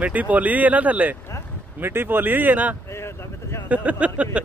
ਮਿੱਟੀ ਪੋਲੀ ਹੋਈ ਹੈ ਨਾ ਥੱਲੇ ਹੈਂ? ਮਿੱਟੀ ਪੋਲੀ ਹੋਈ ਹੈ ਨਾ ਇਹ ਹੁੰਦਾ ਮੈਂ ਤਾਂ ਧਿਆਨ ਨਾਲ ਮਾਰ ਕੇ ਵੇਖ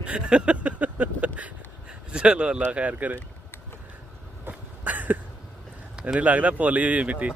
ਚਲੋ ਅੱਲਾ ਖੈਰ ਕਰੇ ਨਹੀਂ ਲੱਗਦਾ ਪੋਲੀ ਹੋਈ ਹੈ ਮਿੱਟੀ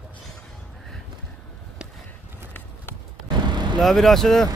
ਲਾ ਵੀ ਰਾਸ਼ਦ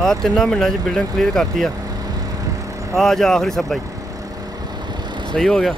ਆ ਤਿੰਨਾਂ ਮਹੀਨਿਆਂ 'ਚ ਬਿਲਡਿੰਗ ਕਲੀਅਰ ਕਰਤੀ ਆ ਆ ਅੱਜ ਆਖਰੀ ਸੱਬਾ ਹੀ ਸਹੀ ਹੋ ਗਿਆ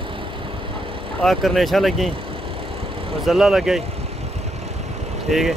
ਆ ਕਰਨੇਸ਼ਾ ਲੱਗੀ ਮਜ਼ੱਲਾ ਲੱਗਿਆ ਜੀ ਠੀਕ ਹੈ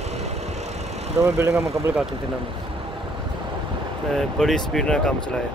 ਦੋਵੇਂ ਬਿਲਡਿੰਗਾਂ ਮੁਕੰਮਲ ਕਰ ਦਿੱਤੀਆਂ ਨੇ। ਬੜੀ ਸਪੀਡ ਨਾਲ ਕੰਮ ਚਲਾਇਆ।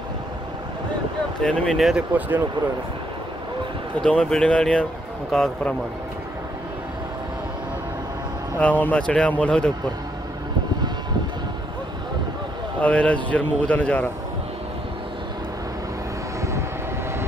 ਤਿੰਨ ਮਹੀਨੇ ਤੇ ਕੁਛ ਦਿਨ ਉੱਪਰ ਹੋਏ। ਤੇ ਦੋਵੇਂ ਬਿਲਡਿੰਗਾਂ ਜਿਹੜੀਆਂ ਮੁਕਾਕ ਪਰਾਮਾਨ ਆ ਹੁਣ ਮੈਂ ਚੜਿਆ ਮੁਲਕ ਦੇ ਉੱਪਰ। ਆ ਵੇਲਾ ਜਰਮੂਗ ਦਾ ਨਜ਼ਾਰਾ।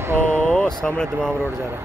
ਉਹ ਸਾਹਮਣੇ ਦਮਾਮ ਰੋਡ ਜਾ ਰਿਹਾ।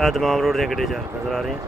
ਆ ਦਮਾਮ ਰੋਡ ਦੀਆਂ ਗੱਡੀਆਂ ਜਾ ਰਹੀਆਂ ਨਜ਼ਰ ਆ ਰਹੀਆਂ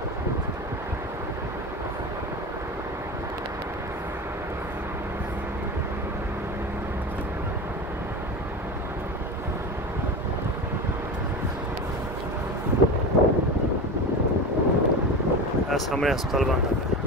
ਆ ਸਾਹਮਣੇ ਹਸਪਤਾਲ ਬਣਦਾ ਪਿਆ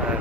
ਹੈ।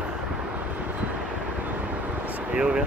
ਸਹੀ ਹੋ ਗਿਆ